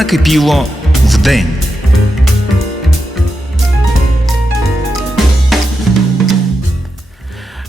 накипіло вдень.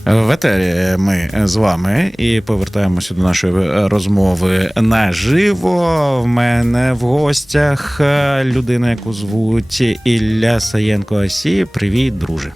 В етері ми з вами і повертаємося до нашої розмови наживо. В мене в гостях людина, яку звуть Ілля Саєнко Асі. Привіт, друже.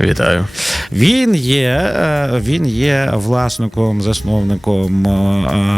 Вітаю. Він є, е, він є власником, засновником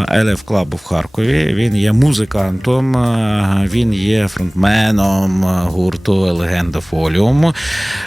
LF Club в Харкові. Він є музикантом, е, він є фронтменом гурту Легенда Фоліум.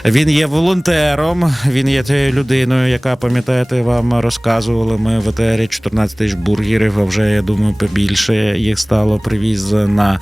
Він є волонтером. Він є тією людиною, яка пам'ятаєте, вам розказували. Ми в етері 14 тисяч бургерів. А вже я думаю, побільше їх стало привіз на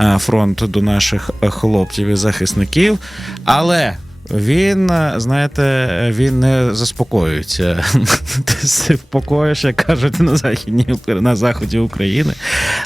е, фронт до наших хлопців і захисників. Але він, знаєте, він не заспокоюється. Ти спокоїш, як кажуть на західній на заході України.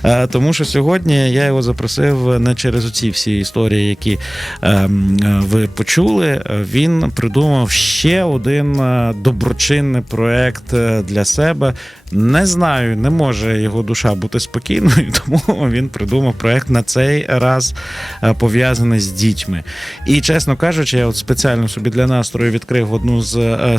Е, Тому що сьогодні я його запросив не через оці всі історії, які ем, ви почули. Він придумав ще один е, доброчинний проект е, для себе. Не знаю, не може його душа бути спокійною, тому він придумав проект на цей раз е, пов'язаний з дітьми. І чесно кажучи, я от спеціально собі для настрою відкрив одну з е,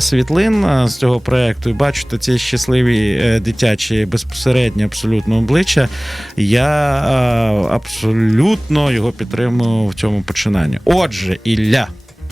світлин е, з цього проекту, і бачите ці щасливі дитячі безпосередні абсолютно обличчя. Я абсолютно його підтримую в цьому починанні. Отже, Ілля.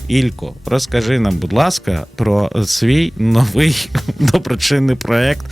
Ілько, розкажи нам, будь ласка, про свій новий доброчинний проект.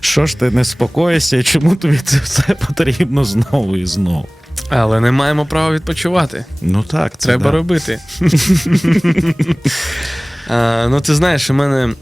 Що ж ти не спокоїшся чому тобі це все потрібно знову і знову? Але не маємо права відпочивати. Ну так, це Треба да. робити. А, ну, ти знаєш, у мене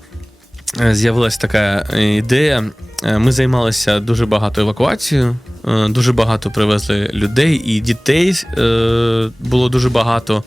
е, з'явилася така е, ідея. Е, Ми займалися дуже багато евакуацією, дуже багато привезли людей і дітей е, було дуже багато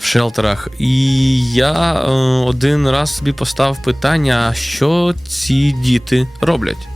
в шелтерах. І я е, один раз собі поставив питання, що ці діти роблять.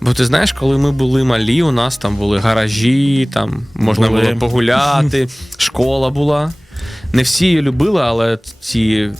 Бо ти знаєш, коли ми були малі, у нас там були гаражі, там можна Були. було погуляти, школа була. Не всі її любили, але ці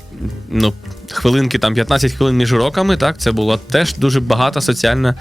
ну, хвилинки, там 15 хвилин між уроками, так, це було теж дуже багато соціальне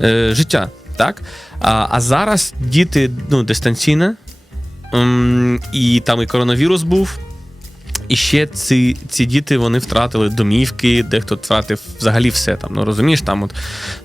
е, життя. Так? А, а зараз діти ну, дистанційне, ем, і там і коронавірус був. І ще ці, ці діти вони втратили домівки, дехто втратив взагалі все там. Ну розумієш, там, от,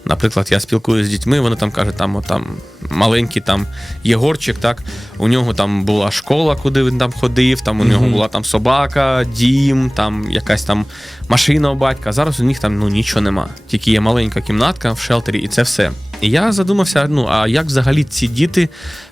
наприклад, я спілкуюся з дітьми, вони там кажуть, там, от, там маленький там Єгорчик, так, у нього там була школа, куди він там ходив, там у нього була там собака, дім, там якась там машина у батька. Зараз у них там ну, нічого нема. Тільки є маленька кімнатка в шелтері, і це все. І я задумався: ну а як взагалі ці діти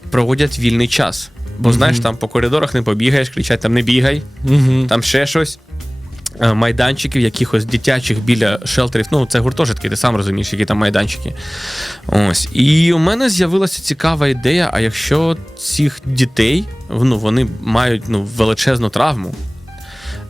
проводять вільний час? Бо знаєш, там по коридорах не побігаєш, кричать там не бігай, Мгм. там ще щось. Е, Майданчиків, якихось дитячих біля шелтерів. Ну, це гуртожитки, ти сам розумієш, які там майданчики. Ось. І у мене з'явилася цікава ідея: а якщо цих дітей ну, вони мають ну, величезну травму.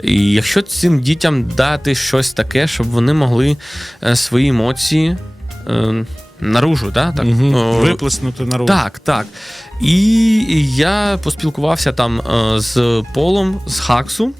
І якщо цим дітям дати щось таке, щоб вони могли е, свої емоції е, наружу, да? так? О, Виплеснути наружу. так, так. І я поспілкувався там е, з Полом з Хаксу.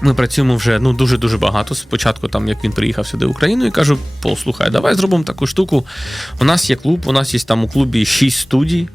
Ми працюємо вже ну дуже дуже багато. Спочатку, там як він приїхав сюди в Україну, і кажу: Пол, слухай, давай зробимо таку штуку. У нас є клуб, у нас є там у клубі 6 студій.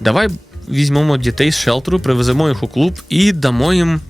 Давай візьмемо дітей з шелтеру, привеземо їх у клуб і дамо їм.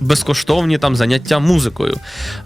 Безкоштовні там заняття музикою.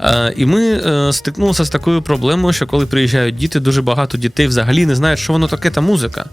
Е, і ми е, стикнулися з такою проблемою, що коли приїжджають діти, дуже багато дітей взагалі не знають, що воно таке та музика.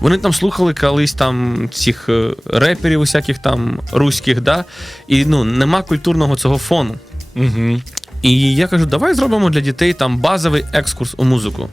Вони там слухали колись там цих е, реперів, усяких там руських, да? і ну, нема культурного цього фону. Угу. І я кажу, давай зробимо для дітей там базовий екскурс у музику.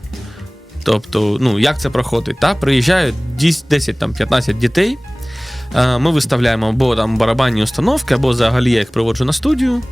Тобто, ну, як це проходить? Та? Приїжджають 10 там 15 дітей. Е, Ми виставляємо або там барабанні установки, або взагалі я їх приводжу на студію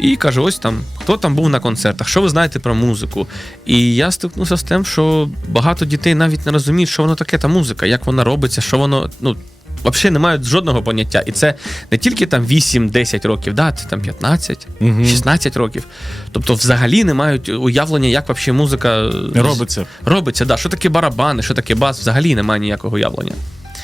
і кажу: ось там, хто там був на концертах, що ви знаєте про музику. І я стикнувся з тим, що багато дітей навіть не розуміють, що воно таке та музика, як вона робиться, що воно. ну, Взагалі не мають жодного поняття. І це не тільки там 8-10 років, да, це там 15, Мгм. 16 років. Тобто, взагалі не мають уявлення, як взагалі музика Робиться. робиться. Да. Що таке барабани, що таке бас, взагалі немає ніякого уявлення.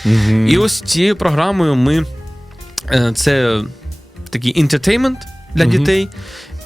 Угу. І ось цією програмою ми е, це такий інтертеймент для Мгм. дітей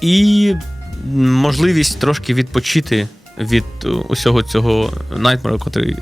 і можливість трошки відпочити від усього цього найтмару, який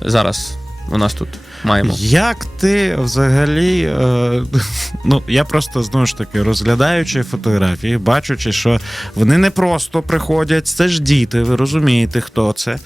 зараз у нас тут маємо. Як ти взагалі, е, ну я просто знову ж таки розглядаючи фотографії, бачучи, що вони не просто приходять, це ж діти, ви розумієте, хто це.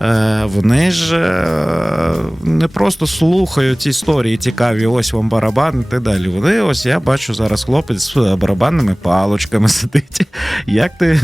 Е, вони ж е, не просто слухають історії цікаві, ось вам барабан і так далі. Вони ось я бачу зараз хлопець з барабанними палочками сидить. Як ти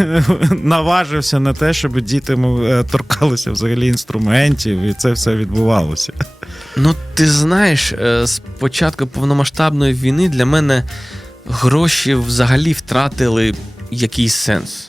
наважився на те, щоб діти е, торкалися взагалі інструментів, і це все відбувалося? Ну, ти знаєш, е, з початку повномасштабної війни для мене гроші взагалі втратили якийсь сенс.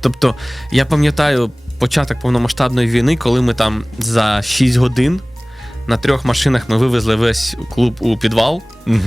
Тобто, я пам'ятаю початок повномасштабної війни, коли ми там за 6 годин на трьох машинах ми вивезли весь клуб у підвал. Угу.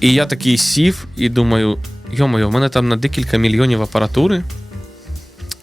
І я такий сів і думаю: йо-моє, в мене там на декілька мільйонів апаратури.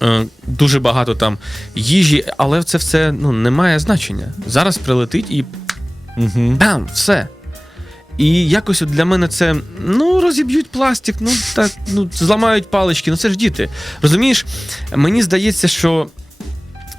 е, Дуже багато там їжі, але це все ну, не має значення. Зараз прилетить і Угу. Бам, все. І якось от для мене це ну розіб'ють пластик, ну так, ну зламають палички, ну це ж діти. Розумієш, мені здається, що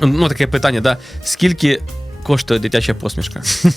ну таке питання, да, скільки коштує дитяча посмішка?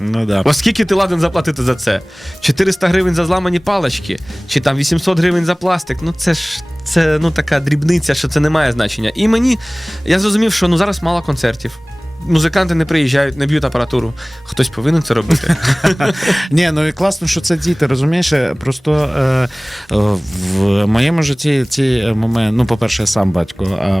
Ну да. Ось скільки ти ладен заплатити за це? 400 гривень за зламані палички, чи там 800 гривень за пластик. Ну це ж це ну така дрібниця, що це не має значення. І мені я зрозумів, що ну зараз мало концертів. Музиканти не приїжджають, не б'ють апаратуру. Хтось повинен це робити. Ні, ну і класно, що це діти, розумієш? Просто е, в моєму житті ці моменти, ну, по-перше, я сам батько, а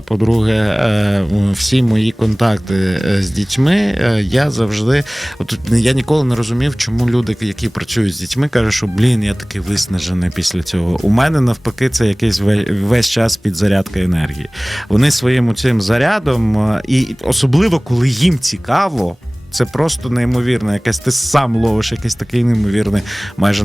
по-друге, е, всі мої контакти е, з дітьми, я завжди. От я ніколи не розумів, чому люди, які працюють з дітьми, кажуть, що блін, я такий виснажений після цього. У мене навпаки, це якийсь весь час підзарядка енергії. Вони своїм цим зарядом, і особливо коли їм цікаво. Це просто неймовірно. Якесь ти сам ловиш якийсь такий неймовірний, майже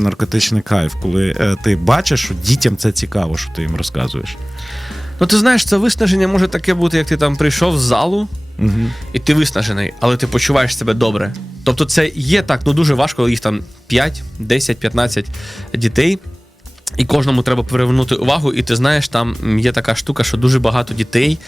наркотичний кайф, коли е, ти бачиш, що дітям це цікаво, що ти їм розказуєш. Ну ти знаєш, це виснаження може таке бути, як ти там прийшов з залу, Угу. і ти виснажений, але ти почуваєш себе добре. Тобто, це є так, ну дуже важко, їх там 5, 10, 15 дітей. І кожному треба привернути увагу, і ти знаєш, там є така штука, що дуже багато дітей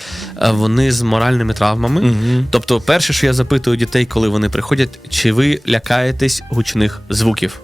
е, вони з моральними травмами. Угу. Тобто, перше, що я запитую дітей, коли вони приходять, чи ви лякаєтесь гучних звуків?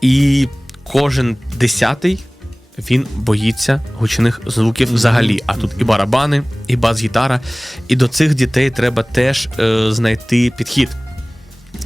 І кожен десятий він боїться гучних звуків взагалі. А тут і барабани, і бас-гітара. І до цих дітей треба теж е, знайти підхід.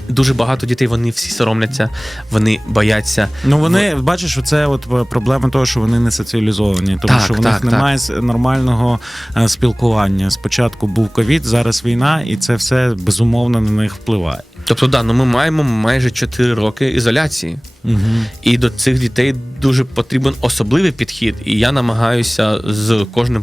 Дуже багато дітей вони всі соромляться, вони бояться. Ну вони бачиш, це от е, проблема того, що вони не соціалізовані, тому Так, що в так, них так. немає нормального е, спілкування. Спочатку був ковід, зараз війна, і це все безумовно на них впливає. Тобто, да, ну ми маємо майже 4 роки ізоляції. Угу. І до цих дітей дуже потрібен особливий підхід. І я намагаюся з кожним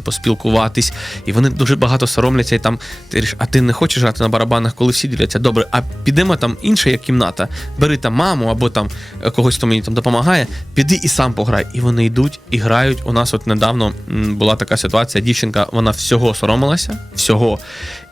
поспілкуватись. І вони дуже багато соромляться. І там ти говориш, а ти не хочеш грати на барабанах, коли всі діляться? Добре, а підемо там інша є кімната, бери там маму або там е, когось, хто мені там допомагає, піди і сам пограй. І вони йдуть і грають. У нас от недавно була така ситуація. Дівчинка, вона всього соромилася, всього.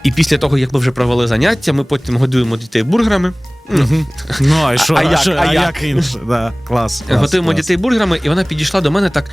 І після того, як ми вже провели заняття, ми потім годуємо дітей бургерами. Ну, Ну а що, а як- що- а а як? як інше? Да, клас, клас, Готуємо клас. дітей бургерами, і вона підійшла до мене так,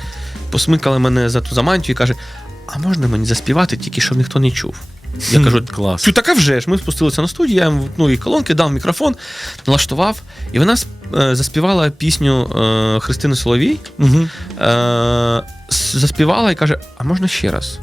посмикала мене за ту замантію і каже: А можна мені заспівати, тільки щоб ніхто не чув? Я кажу, клас. Чу, така вже ж. Ми спустилися на студію, я їм ну, і колонки дав мікрофон, налаштував, і вона е, заспівала пісню е, Христини Соловій. Угу. Е, заспівала і каже: А можна ще раз?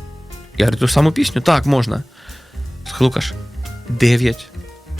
Я говорю, ту саму пісню? Так, можна. Слухай, Лукаш, дев'ять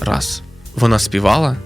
раз вона співала,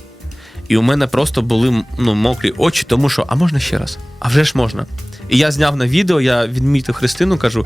і у мене просто були ну, мокрі очі, тому що, а можна ще раз? А вже ж можна. І я зняв на відео, я відмітив Христину, кажу: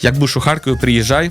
як будеш у Харкові, приїжджай,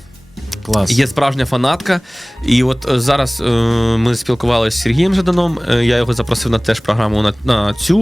Клас. Є справжня фанатка. І от е, зараз е, ми спілкувалися з Сергієм Жаданом. Е, я його запросив на теж програму на, на цю.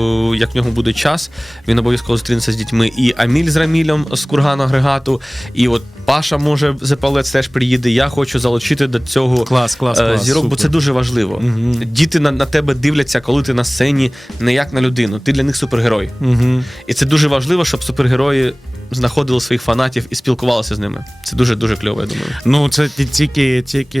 Е, як в нього буде час, він обов'язково зустрінеться з дітьми. І Аміль з Рамілем з кургана агрегату. І от Паша може з Епалець теж приїде. Я хочу залучити до цього Клас, клас, е, клас. зірок, бо це дуже важливо. Мгм. Діти на, на тебе дивляться, коли ти на сцені, не як на людину. Ти для них супергерой. Угу. І це дуже важливо, щоб супергерої знаходили своїх фанатів і спілкувалися з ними. Це дуже дуже кльово, я думаю. Ну, це тільки, тільки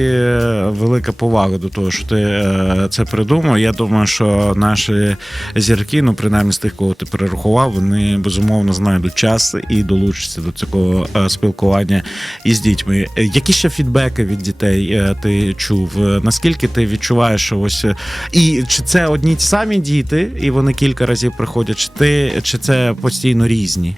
е, велика повага до того, що ти е, це придумав. Я думаю, що наші зірки, ну принаймні з тих, кого ти перерахував, вони безумовно знайдуть час і долучаться до цього спілкування спілкування із дітьми. Е, Які ще фідбеки від дітей е, ти чув? Е, Наскільки ти відчуваєш, що ось і чи це одні ті самі діти, і вони кілька разів приходять, чи ти чи це постійно різні?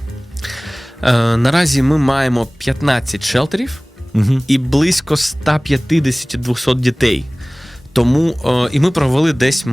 Е, наразі ми маємо 15 шелтерів Угу. і близько 150-200 дітей. Тому е, і ми провели десь.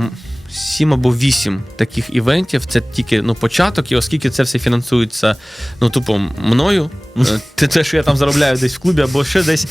М, 7 або 8 таких івентів. Це тільки ну, початок, і оскільки це все фінансується ну, тупо мною, е, те, те, що я там заробляю десь в клубі, або ще десь.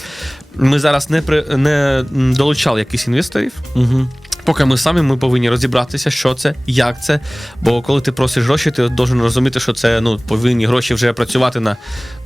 Ми зараз не, при, не долучали якихось інвесторів. Угу. Поки ми самі ми повинні розібратися, що це, як це. Бо коли ти просиш гроші, ти должен розуміти, що це ну повинні гроші вже працювати на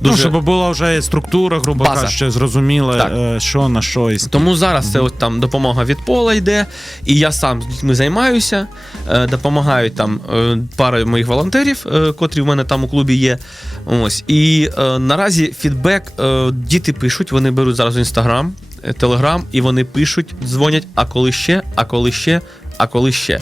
дуже Ну, щоб була вже структура, грубо База. кажучи, зрозуміло, Так. е, що на що і. Тому зараз це от там допомога від пола йде, і я сам з дітьми займаюся, е, допомагають там е, пара моїх волонтерів, е, котрі в мене там у клубі є. Ось і е, наразі фідбек е, діти пишуть, вони беруть зараз інстаграм, телеграм, і вони пишуть, дзвонять, а коли ще, а коли ще, а коли ще.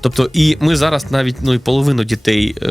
Тобто, і ми зараз навіть ну і половину дітей е,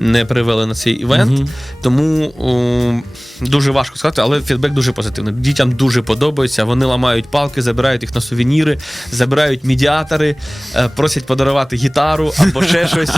не привели на цей івент, Мгм. тому о, дуже важко сказати, але фідбек дуже позитивний. Дітям дуже подобається. Вони ламають палки, забирають їх на сувеніри, забирають медіатори, е, просять подарувати гітару або ще щось.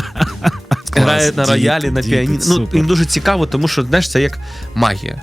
Грають на роялі, на піаніно. Ну, їм дуже цікаво, тому що знаєш, це як магія.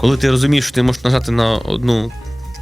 Коли ти розумієш, що ти можеш нажати на одну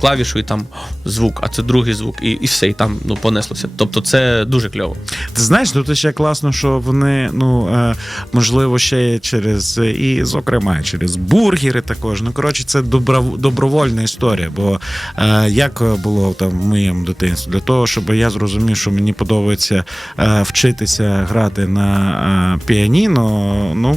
клавішу і там звук, а це другий звук, і, і все, і там ну, понеслося. Тобто це дуже кльово. Ти знаєш, тут ще класно, що вони, ну е, можливо, ще через і, зокрема, через бургери також. Ну коротше, це добро, добровольна історія. Бо е, як було там в моєму дитинстві, для того, щоб я зрозумів, що мені подобається е, вчитися грати на піаніно, ну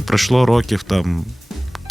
пройшло років там.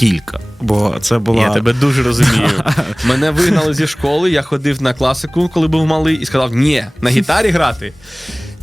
Кілька, бо це була Я тебе дуже розумію. Мене вигнали зі школи, я ходив на класику, коли був малий, і сказав: ні, на гітарі грати.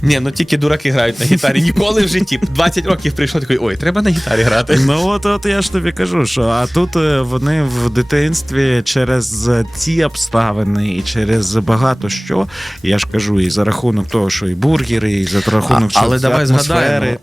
Ні, ну тільки дураки грають на гітарі. Ніколи в житті. 20 років прийшло такий, ой, треба на гітарі грати. Ну от, от я ж тобі кажу, що а тут е, вони в дитинстві через ці обставини і через багато що, я ж кажу, і за рахунок того, що і бургери, і за рахунок А- але давай атмосфери, згадаємо.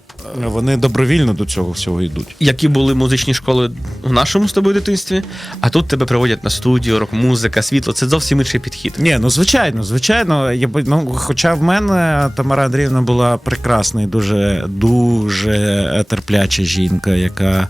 Вони добровільно до цього всього йдуть. Які були музичні школи в нашому з тобою дитинстві, а тут тебе приводять на студію, рок-музика, світло. Це зовсім інший підхід. Ні, ну звичайно, звичайно. Я ну, хоча в мене Тамара Андріївна була прекрасна і дуже дуже терпляча жінка, яка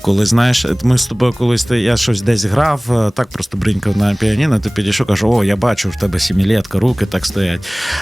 коли знаєш, ми з тобою колись ти- я щось десь грав, е, так просто бринькав на піаніно, ти підійшов, кажу, о, я бачу, в тебе сімілетка, руки так стоять.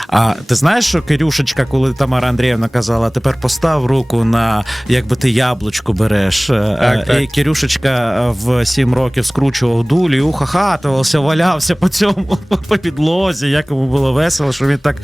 А ти знаєш, що Кирюшечка, коли Тамара Андріївна казала, тепер постав руку на якби ти яблучко береш. е, Так, е, так. І Кирюшечка е, в сім років скручував дулі, ухахатувався, валявся по цьому по підлозі, як йому було весело, що він так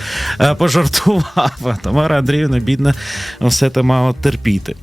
пожартував. А Тамара Андріївна, бідна, все те мала терпіти.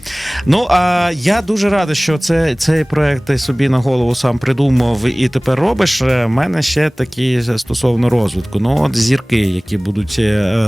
Ну а я дуже радий, що це, цей проект ти собі на голову сам придумав і тепер робиш. У мене ще такі стосовно розвитку. Ну, от зірки, які будуть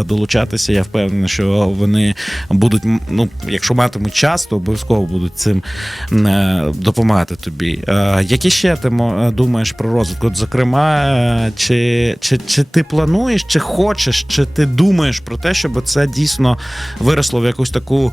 долучатися, я впевнений, що вони будуть, ну, якщо матимуть час, то обов'язково будуть цим е, допомагати тобі. Е, Які ще ти мо- думаєш про розвиток? Зокрема, е, чи, чи, чи ти плануєш, чи хочеш, чи ти думаєш про те, щоб це дійсно виросло в якусь таку.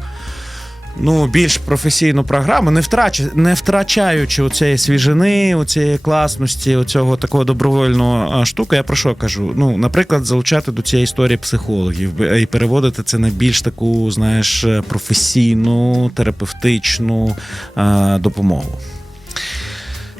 Ну, більш професійну програму, не втрач, не втрачаючи оцієї свіжини, оцієї класності, оцього такого добровольного штука. Я про що кажу? Ну, наприклад, залучати до цієї історії психологів і переводити це на більш таку, знаєш, професійну, терапевтичну а, допомогу.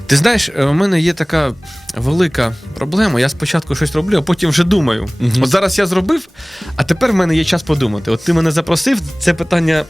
Ти знаєш, е, у мене є така велика проблема. Я спочатку щось роблю, а потім вже думаю. Мгм. От зараз я зробив, а тепер в мене є час подумати. От ти мене запросив, це питання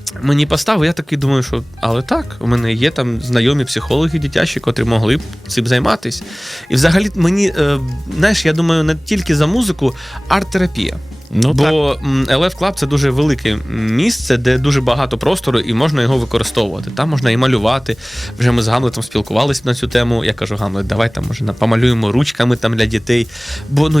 мені поставив. Я такий думаю, що але так, у мене є там знайомі психологи дитячі, котрі могли б цим займатися. І взагалі мені, е, знаєш, я думаю, не тільки за музику, арт-терапія. Ну. Бо LF Club це дуже велике місце, де дуже багато простору, і можна його використовувати. Там можна і малювати. Вже ми з Гамлетом спілкувалися на цю тему. Я кажу, Гамлет, давай там може помалюємо ручками там для дітей. Бо ну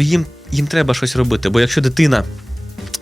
їм, їм треба щось робити. Бо якщо дитина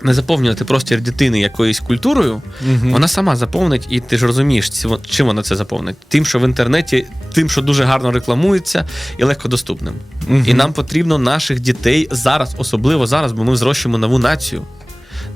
не заповнювати простір дитини якоюсь культурою, Мгм. вона сама заповнить, і ти ж розумієш, чим вона це заповнить. Тим, що в інтернеті, тим, що дуже гарно рекламується і легко доступним. Мгм. І нам потрібно наших дітей зараз, особливо зараз, бо ми зрощуємо нову націю.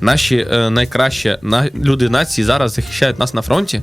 Наші е, найкращі на, люди нації зараз захищають нас на фронті,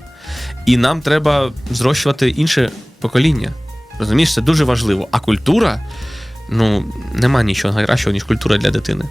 і нам треба зрощувати інше покоління. Розумієш, це дуже важливо. А культура, ну, нема нічого найкращого, ніж культура для дитини.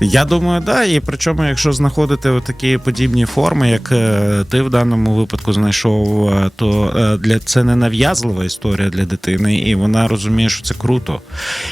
Я думаю, да. І причому, якщо знаходити такі подібні форми, як е, ти в даному випадку знайшов, е, то е, для це не нав'язлива історія для дитини, і вона розуміє, що це круто.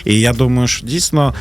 І я думаю, що дійсно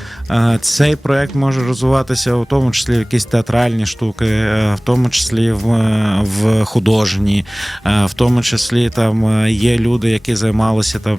цей проект може розвиватися у тому числі в якісь театральні штуки, в тому числі в, в художні, в тому числі там є люди, які займалися там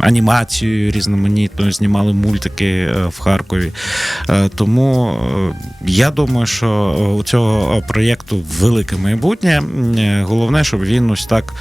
анімацією різноманітною, знімали мультики е, в Харкові. Е, Тому е, я думаю, що у цього проєкту велике майбутнє. Головне, щоб він ось так.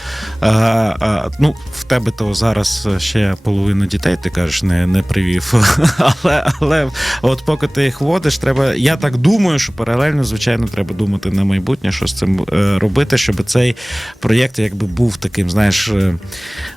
Ну, в тебе то зараз ще половина дітей, ти кажеш, не, не привів. Але, але от поки ти їх водиш, треба. Я так думаю, що паралельно, звичайно, треба думати на майбутнє, що з цим робити, щоб цей проєкт якби був таким, знаєш,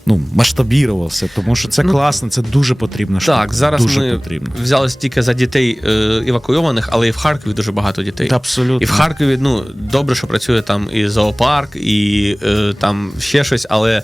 ну, масштабірувався. Тому що це Ну, класно, це дуже потрібна штука. Так, зараз дуже ми потрібно. взялися тільки за дітей е, евакуйованих, але і в Харкові дуже багато дітей. Абсолютно. І в Харкові, ну, добре, що працює там і зоопарк, і е, там ще щось, але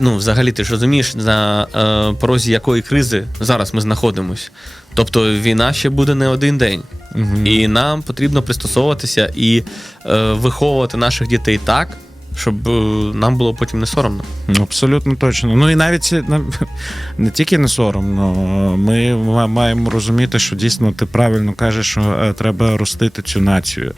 ну, взагалі ти ж розумієш, на е, порозі якої кризи зараз ми знаходимось. Тобто війна ще буде не один день. Мгм. І нам потрібно пристосовуватися і е, виховувати наших дітей так, щоб е, нам було потім не соромно. Абсолютно точно. Ну і навіть ці- не тільки не соромно. Ми маємо розуміти, що дійсно ти правильно кажеш, що е, треба ростити цю націю.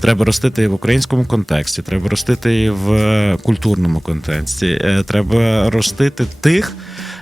Треба ростити і в українському контексті, треба ростити і в е, культурному контексті. Е, Треба ростити тих.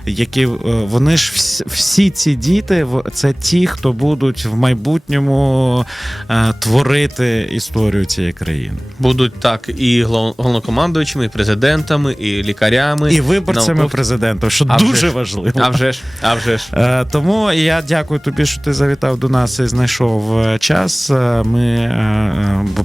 Які е, вони ж всі, ці діти, це ті, хто будуть в майбутньому е, творити історію цієї країни, Будуть так і головнокомандуючими, і президентами, і лікарями, і виборцями науковцями. президента, що А дуже ж. важливо. А вже ж, а вже ж. Е, Тому я дякую тобі, що ти завітав до нас і знайшов час. Ми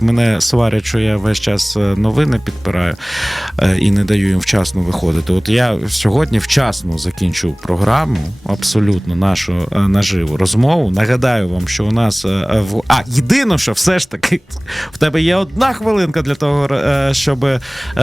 мене сварять, що я весь час е, новини підпираю е, і не даю їм вчасно виходити. От я сьогодні вчасно закінчу програму, абсолютно нашу е, наживу розмову. Нагадаю вам, що у нас в а єдине, що все ж таки в тебе є одна хвилинка для того, щоб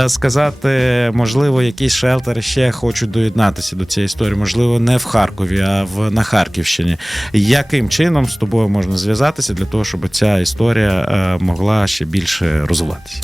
сказати, можливо, якісь шелтери ще хочуть доєднатися до цієї історії. Можливо, не в Харкові, а в на Харківщині. Яким чином з тобою можна зв'язатися для того, щоб ця історія е, могла ще більше розвиватися?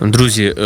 Друзі, е,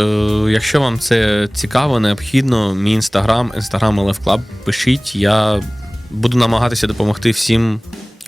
якщо вам це цікаво, необхідно, мій інстаграм, інстаграм LF Club, пишіть. Я буду намагатися допомогти всім,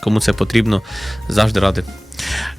кому це потрібно. Завжди радий.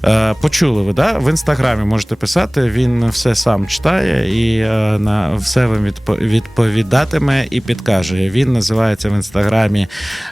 Е, Почули ви, да? В інстаграмі можете писати, він все сам читає і е, на все вам відпо- відповідатиме і підкаже. Він називається в інстаграмі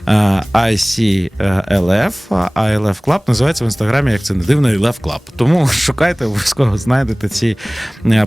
е, ICLF, а ILF Club називається в інстаграмі, як це не дивно, ILF Club. Тому шукайте, обов'язково знайдете ці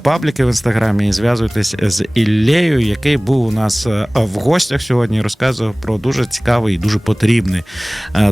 пабліки в інстаграмі і зв'язуйтесь з Іллею, який був у нас в гостях сьогодні розказував про дуже цікавий і дуже потрібний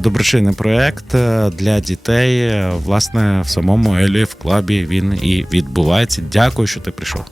доброчинний проект для дітей. Власне, в самому LF клабі він і відбувається. Дякую, що ти прийшов.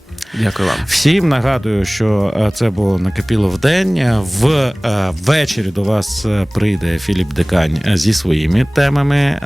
Дякую вам. Всім нагадую, що е, це було накипіло в день. В ввечері до вас е, прийде Філіп Декань е, зі своїми темами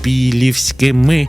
накипілівськими.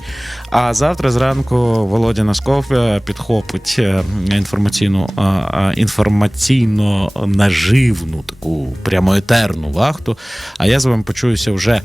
А завтра зранку Володя Носков е, підхопить е, інформаційну е, інформаційно наживну таку прямо етерну вахту. А я з вами почуюся вже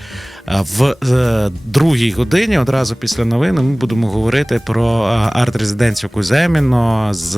в другій годині. Одразу після новин ми будемо говорити про арт-резиденцію Куземіно з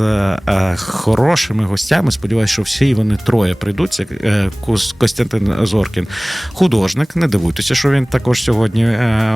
хорошими гостями. Сподіваюся, що всі вони троє прийдуть. Це е, Костянтин Зоркін, художник. Не дивуйтеся, що він також сьогодні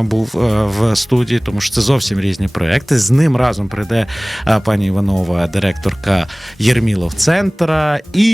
був е, в студії, тому що це зовсім різні проекти. З ним разом прийде е, пані Іванова, директорка Єрмілов центра. І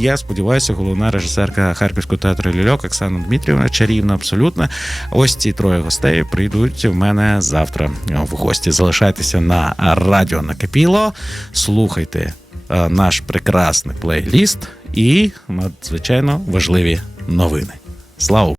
я сподіваюся, головна режисерка Харківського театру Лільок Оксана Дмитрівна, чарівна абсолютно. Ось ці троє гостей прийдуть в мене завтра в гості. Залишайтеся на радіо Накипіло, слухайте е, наш прекрасний плейліст і надзвичайно важливі новини. Слава!